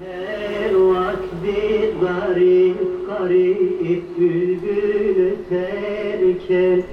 Her vakti garip garip bülbül öterken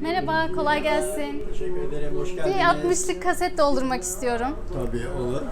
Merhaba, kolay gelsin. Teşekkür ederim, hoş Bir geldiniz. 60'lık kaset doldurmak istiyorum. Tabii olur.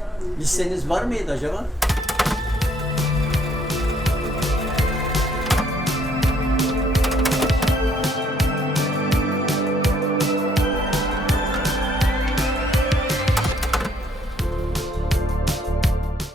Listeniz var mıydı acaba?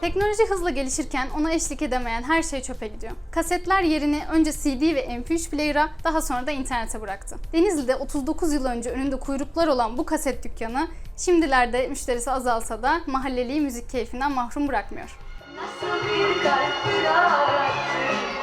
Teknoloji hızla gelişirken ona eşlik edemeyen her şey çöpe gidiyor. Kasetler yerini önce CD ve MP3 player'a daha sonra da internete bıraktı. Denizli'de 39 yıl önce önünde kuyruklar olan bu kaset dükkanı şimdilerde müşterisi azalsa da mahalleliyi müzik keyfinden mahrum bırakmıyor. Nasıl bir kalp bıraktın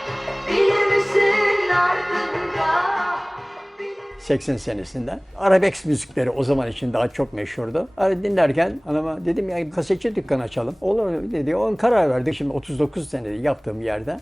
80 senesinden. Arabesk müzikleri o zaman için daha çok meşhurdu. Ara dinlerken hanıma dedim ya kasetçi dükkan açalım. Olur dedi. On karar verdik. Şimdi 39 senedir yaptığım yerde.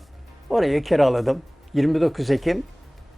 Orayı kiraladım. 29 Ekim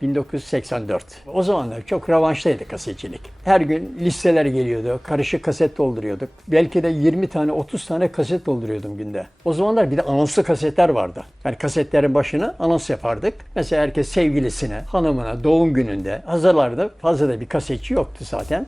1984. O zamanlar çok revanştaydı kasetçilik. Her gün listeler geliyordu. Karışık kaset dolduruyorduk. Belki de 20 tane 30 tane kaset dolduruyordum günde. O zamanlar bir de anonslu kasetler vardı. Yani kasetlerin başına anons yapardık. Mesela herkes sevgilisine, hanımına, doğum gününde hazırlardı. Fazla da bir kasetçi yoktu zaten.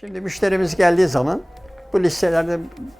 Şimdi müşterimiz geldiği zaman bu listelerde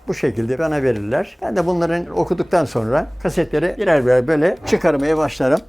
bu şekilde bana verirler. Ben de bunların okuduktan sonra kasetleri birer birer böyle çıkarmaya başlarım.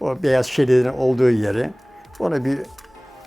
O beyaz şeridin olduğu yeri. Onu bir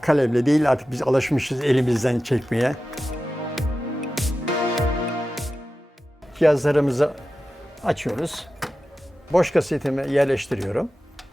kalemle değil artık biz alışmışız elimizden çekmeye. Cihazlarımızı açıyoruz. Boş kasetimi yerleştiriyorum.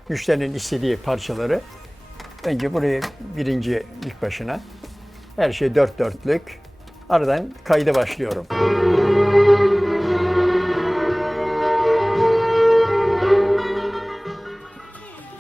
Müşterinin istediği parçaları önce buraya birinci ilk başına her şey dört dörtlük. Aradan kayda başlıyorum.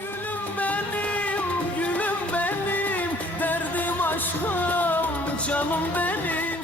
Gülüm benim, gülüm benim, derdim aşkım, canım benim.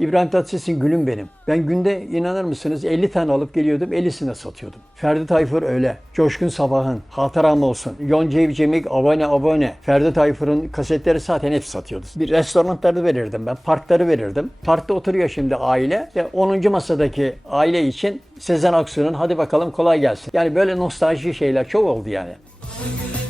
İbrahim Tatlıses'in Gülüm Benim. Ben günde inanır mısınız 50 tane alıp geliyordum 50'sine satıyordum. Ferdi Tayfur öyle. Coşkun Sabah'ın Hatıram Olsun. Yonca Evcimik Abone Abone. Ferdi Tayfur'un kasetleri zaten hep satıyordu. Bir restoranları verirdim ben. Parkları verirdim. Parkta oturuyor şimdi aile. Ve 10. masadaki aile için Sezen Aksu'nun hadi bakalım kolay gelsin. Yani böyle nostalji şeyler çok oldu yani. Aşktan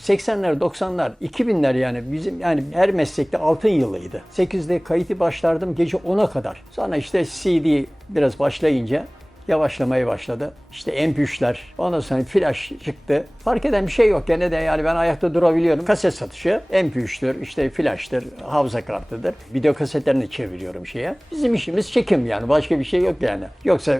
80'ler, 90'lar, 2000'ler yani bizim yani her meslekte altın yılıydı. 8'de kayıtı başlardım gece 10'a kadar. Sonra işte CD biraz başlayınca yavaşlamaya başladı. İşte MP3'ler, ondan sonra flash çıktı. Fark eden bir şey yok gene de yani ben ayakta durabiliyorum. Kaset satışı, MP3'tür, işte flash'tır, hafıza kartıdır. Video kasetlerini çeviriyorum şeye. Bizim işimiz çekim yani başka bir şey yok yani. Yoksa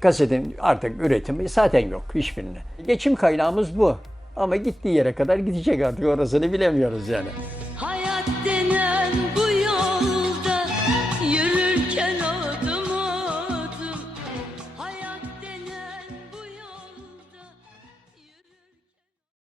kasetin artık üretimi zaten yok hiçbirine. Geçim kaynağımız bu. Ama gittiği yere kadar gidecek artık orasını bilemiyoruz yani.